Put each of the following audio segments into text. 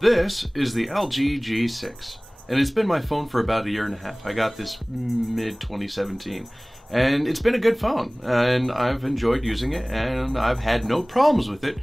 This is the LG G6, and it's been my phone for about a year and a half. I got this mid 2017, and it's been a good phone, and I've enjoyed using it, and I've had no problems with it,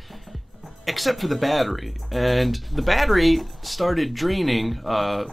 except for the battery. And the battery started draining uh,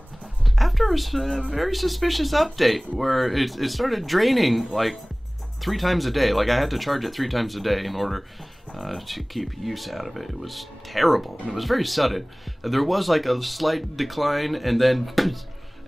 after a very suspicious update, where it, it started draining like three times a day. Like I had to charge it three times a day in order uh, to keep use out of it. It was terrible and it was very sudden. There was like a slight decline and then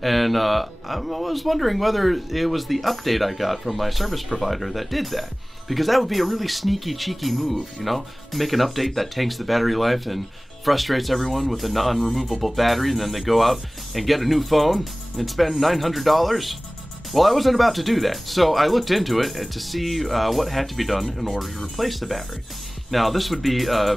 and uh, I was wondering whether it was the update I got from my service provider that did that. Because that would be a really sneaky, cheeky move, you know? Make an update that tanks the battery life and frustrates everyone with a non-removable battery and then they go out and get a new phone and spend $900? Well, I wasn't about to do that, so I looked into it to see uh, what had to be done in order to replace the battery. Now, this would be uh,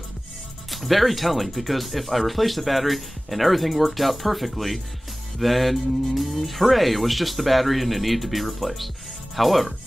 very telling because if I replaced the battery and everything worked out perfectly, then hooray, it was just the battery and it needed to be replaced. However,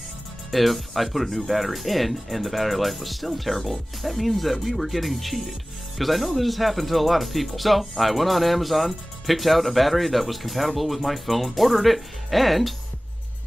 if I put a new battery in and the battery life was still terrible, that means that we were getting cheated. Because I know this has happened to a lot of people. So I went on Amazon, picked out a battery that was compatible with my phone, ordered it, and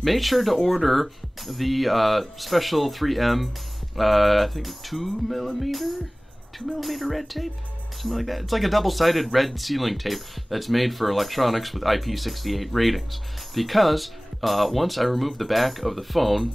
made sure to order the uh, special 3M uh, I think two millimeter, two millimeter red tape, something like that. It's like a double-sided red sealing tape that's made for electronics with IP68 ratings. Because uh, once I removed the back of the phone,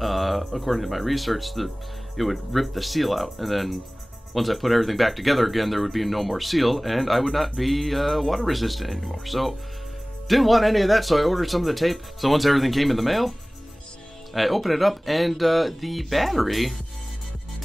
uh, according to my research, the it would rip the seal out, and then once I put everything back together again, there would be no more seal, and I would not be uh, water resistant anymore. So didn't want any of that, so I ordered some of the tape. So once everything came in the mail, I open it up and uh, the battery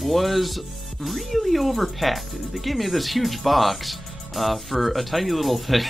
was really overpacked. They gave me this huge box uh, for a tiny little thing.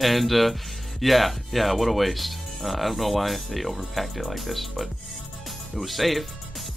and uh, yeah, yeah, what a waste. Uh, I don't know why they overpacked it like this, but it was safe.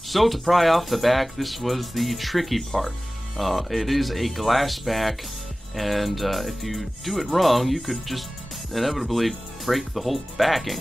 So to pry off the back, this was the tricky part. Uh, it is a glass back, and uh, if you do it wrong, you could just inevitably break the whole backing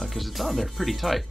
because it's on there pretty tight.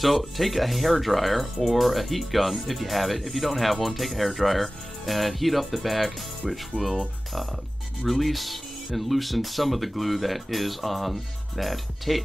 So take a hair dryer or a heat gun if you have it. If you don't have one, take a hair dryer and heat up the back, which will uh, release and loosen some of the glue that is on that tape.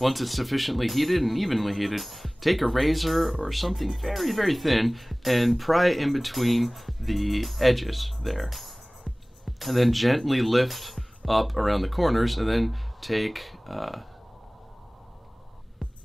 Once it's sufficiently heated and evenly heated, take a razor or something very, very thin and pry in between the edges there. And then gently lift up around the corners and then take uh,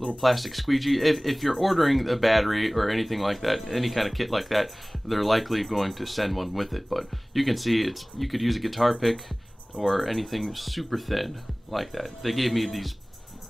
little plastic squeegee. If, if you're ordering a battery or anything like that, any kind of kit like that, they're likely going to send one with it. But you can see it's you could use a guitar pick or anything super thin like that. They gave me these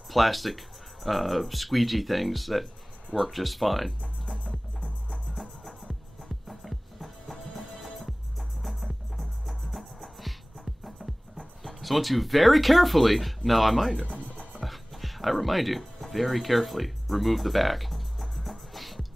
plastic uh, squeegee things that work just fine. So once you very carefully, now I might, I remind you, very carefully remove the back.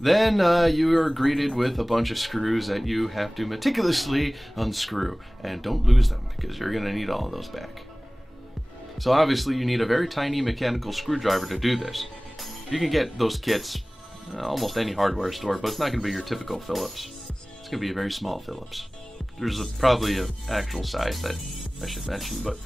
Then uh, you are greeted with a bunch of screws that you have to meticulously unscrew. And don't lose them because you're going to need all of those back. So obviously you need a very tiny mechanical screwdriver to do this. You can get those kits uh, almost any hardware store, but it's not going to be your typical Phillips. It's going to be a very small Phillips. There's a, probably an actual size that I should mention, but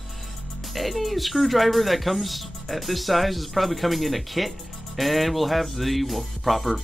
any screwdriver that comes at this size is probably coming in a kit and we'll have the well, proper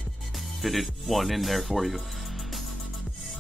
fitted one in there for you.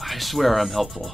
I swear I'm helpful.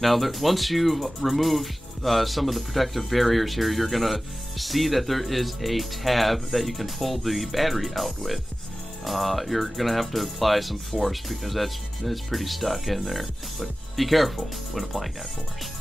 Now, that once you've removed uh, some of the protective barriers here, you're gonna see that there is a tab that you can pull the battery out with. Uh, you're gonna have to apply some force because that's, that's pretty stuck in there. But be careful when applying that force.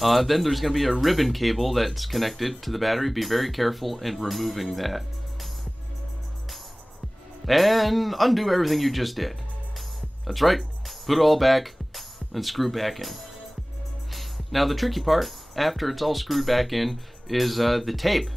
Uh, then there's going to be a ribbon cable that's connected to the battery. Be very careful in removing that. And undo everything you just did. That's right. Put it all back and screw back in. Now the tricky part, after it's all screwed back in, is uh, the tape.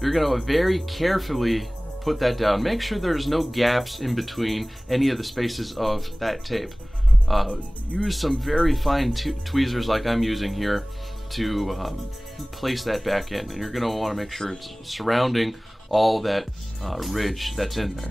You're going to very carefully put that down. Make sure there's no gaps in between any of the spaces of that tape. Uh, use some very fine tweezers like I'm using here to um, place that back in and you're going to want to make sure it's surrounding all that uh, ridge that's in there.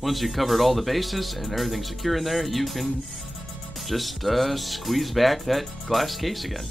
Once you've covered all the bases and everything's secure in there, you can just uh, squeeze back that glass case again.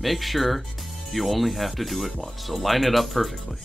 Make sure you only have to do it once, so line it up perfectly.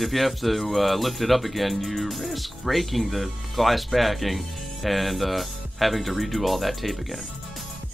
If you have to uh, lift it up again, you risk breaking the glass backing and uh, having to redo all that tape again,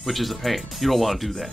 which is a pain. You don't want to do that.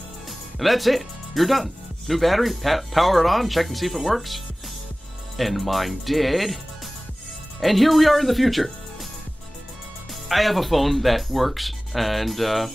And that's it. You're done. New battery, power it on, check and see if it works. And mine did. And here we are in the future. I have a phone that works, and uh,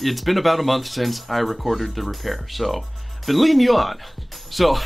it's been about a month since I recorded the repair, so I've been leading you on. So,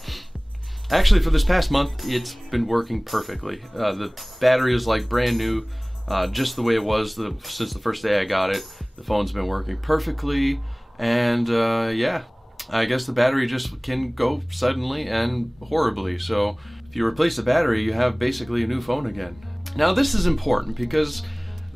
actually, for this past month, it's been working perfectly. Uh, the battery is like brand new, uh, just the way it was the, since the first day I got it. The phone's been working perfectly, and uh, yeah, I guess the battery just can go suddenly and horribly. So if you replace the battery, you have basically a new phone again. Now this is important because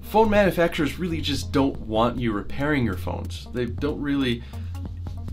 phone manufacturers really just don't want you repairing your phones. They don't really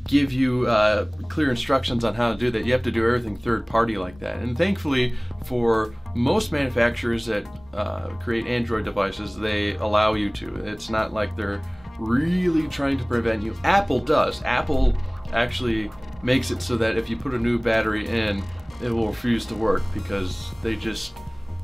give you uh, clear instructions on how to do that. You have to do everything third party like that. And thankfully, for most manufacturers that uh, create Android devices, they allow you to. It's not like they're really trying to prevent you. Apple does. Apple actually makes it so that if you put a new battery in, it will refuse to work because they just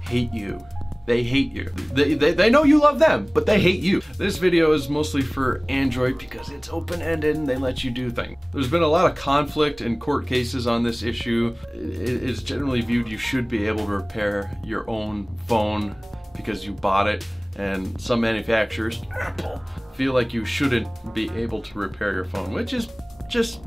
hate you. They hate you. They, they, they know you love them, but they hate you. This video is mostly for Android because it's open-ended and they let you do things. There's been a lot of conflict in court cases on this issue. It's generally viewed you should be able to repair your own phone because you bought it and some manufacturers, Apple, feel like you shouldn't be able to repair your phone, which is just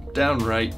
downright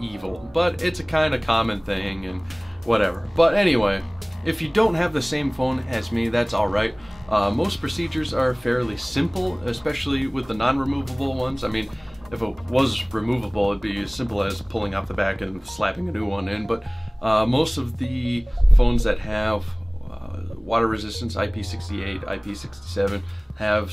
evil. But it's a kind of common thing and whatever. But anyway, if you don't have the same phone as me, that's alright. Uh, most procedures are fairly simple, especially with the non-removable ones. I mean, if it was removable, it'd be as simple as pulling off the back and slapping a new one in. But uh, most of the phones that have uh, water resistance, IP68, IP67, have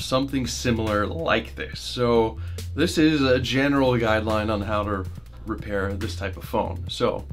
something similar like this. So this is a general guideline on how to repair this type of phone. So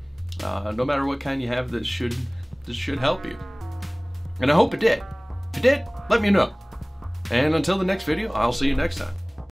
uh, no matter what kind you have, this should this should help you. And I hope it did. If it did, let me know. And until the next video, I'll see you next time.